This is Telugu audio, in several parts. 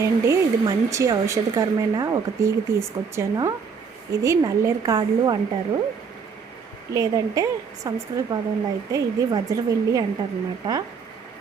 అండి ఇది మంచి ఔషధకరమైన ఒక తీగ తీసుకొచ్చాను. ఇది నల్లేరు కాడలు అంటారు. లేదంటే సంస్కృత పదంలో అయితే ఇది వజ్రవెల్లి అంటారనమాట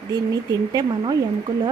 దీన్ని తింటే మనం ఎముకల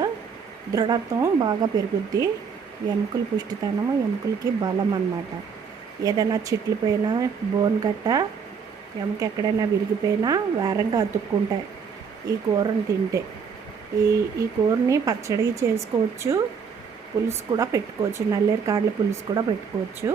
దృఢత్వం బాగా పెరుగుద్ది. ఎముకల పుష్టితనం ఎముకలకి బలం అన్నమాట. ఏదైనా చెట్లు పోయినా బోన్ గట్ట ఎముక ఎక్కడైనా విరిగిపోయినా వేరంగా అతుక్కుంటాయి ఈ కూరను తింటే. ఈ ఈ కూరని పచ్చడి చేసుకోవచ్చు. పులుసు కూడా పెట్టుకోవచ్చు. నల్లేరు కాడల పులుసు కూడా పెట్టుకోవచ్చు.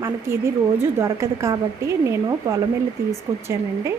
మనకి ఇది రోజు దొరకదు కాబట్టి నేను పొలం వెళ్ళి తీసుకొచ్చానండి.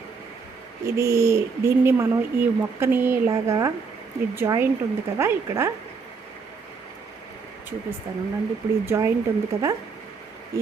ఇది దీన్ని మనం ఈ మొక్కని ఇలాగా ఈ జాయింట్ ఉంది కదా ఇక్కడ. చూపిస్తాను అండి ఇప్పుడు ఈ జాయింట్ ఉంది కదా.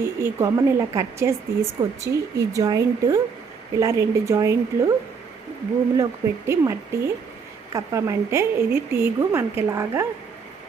ఈ ఈ కొమ్మని ఇలా కట్ చేసి తీసుకొచ్చి ఈ జాయింట్ ఇలా రెండు జాయింట్లు భూమిలోకి పెట్టి మట్టి కప్పామంటే ఇది తీగు. మనకి ఇలాగా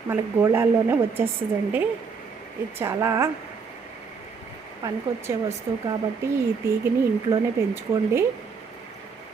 మనకు గోళాల్లోనే వచ్చేస్తుందండి. ఇది చాలా పనికొచ్చే వస్తువు కాబట్టి ఈ తీగని ఇంట్లోనే పెంచుకోండి.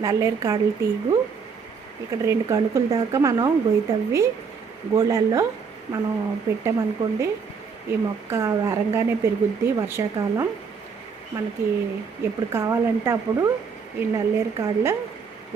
నల్లేరు కాడల తీగు. ఇక్కడ రెండు కణుకుల దాకా మనం గొయ్యి తవ్వి గోళాల్లో మనం పెట్టామనుకోండి ఈ మొక్క వారంగానే పెరుగుద్ది వర్షాకాలం. మనకి ఎప్పుడు కావాలంటే అప్పుడు ఈ నల్లేరు కాడల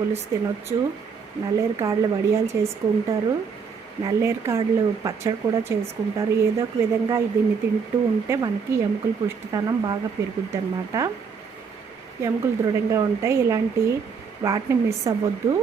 పులుసు తినొచ్చు. నల్లేరు కాడలు వడియాలు చేసుకుంటారు. నల్లేరు కాడలు పచ్చడి కూడా చేసుకుంటారు. ఏదో ఒక విధంగా దీన్ని తింటూ ఉంటే మనకి ఎముకల పుష్టితనం బాగా పెరుగుద్ది అనమాట ఎముకలు దృఢంగా ఉంటాయి. ఇలాంటి వాటిని మిస్ అవ్వద్దు.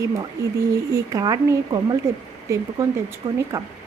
ఈ మొ ఇది ఈ కాడ్ని కొమ్మలు తె తెంపుకొని తెచ్చుకొని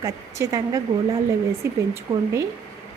ఖచ్చితంగా గోళాల్లో వేసి పెంచుకోండి.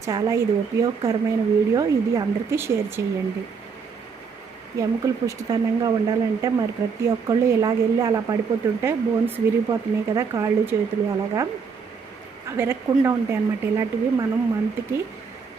చాలా ఇది ఉపయోగకరమైన వీడియో. ఇది అందరికీ షేర్ చేయండి. ఎముకలు పుష్టితనంగా ఉండాలంటే మరి ప్రతి ఒక్కళ్ళు ఇలాగెళ్ళి అలా పడిపోతుంటే బోన్స్ విరిగిపోతున్నాయి కదా కాళ్ళు చేతులు అలాగా. విరగకుండా ఉంటాయి అన్నమాట. ఇలాంటివి మనం మంత్కి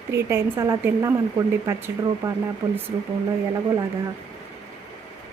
త్రీ టైమ్స్ అలా తిన్నాం అనుకోండి పచ్చడి రూపాన పులుసు రూపంలో ఎలాగోలాగా.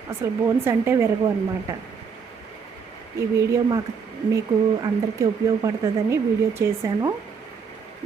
అసలు బోన్స్ అంటే విరగవు అనమాట ఈ వీడియో మాకు మీకు అందరికీ ఉపయోగపడుతుందని వీడియో చేశాను.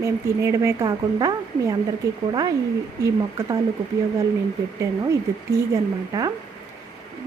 మేము తినేయడమే కాకుండా మీ అందరికీ కూడా ఈ ఈ మొక్క తాలూకు ఉపయోగాలు నేను పెట్టాను. ఇది తీగ అనమాట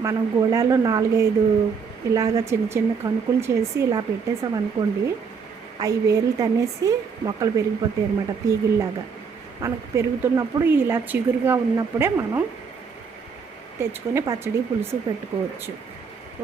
మనం గోళాల్లో నాలుగైదు ఇలాగ చిన్న చిన్న కణుకులు చేసి ఇలా పెట్టేసాం అనుకోండి అవి వేర్లు తనేసి మొక్కలు పెరిగిపోతాయి అనమాట తీగిల్లాగా. మనకు పెరుగుతున్నప్పుడు ఇలా చిగురుగా ఉన్నప్పుడే మనం తెచ్చుకొని పచ్చడి పులుసు పెట్టుకోవచ్చు.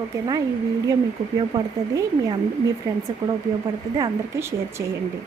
ఓకేనా? ఈ వీడియో మీకు ఉపయోగపడుతుంది. మీ మీ ఫ్రెండ్స్కి కూడా ఉపయోగపడుతుంది. అందరికీ షేర్ చేయండి.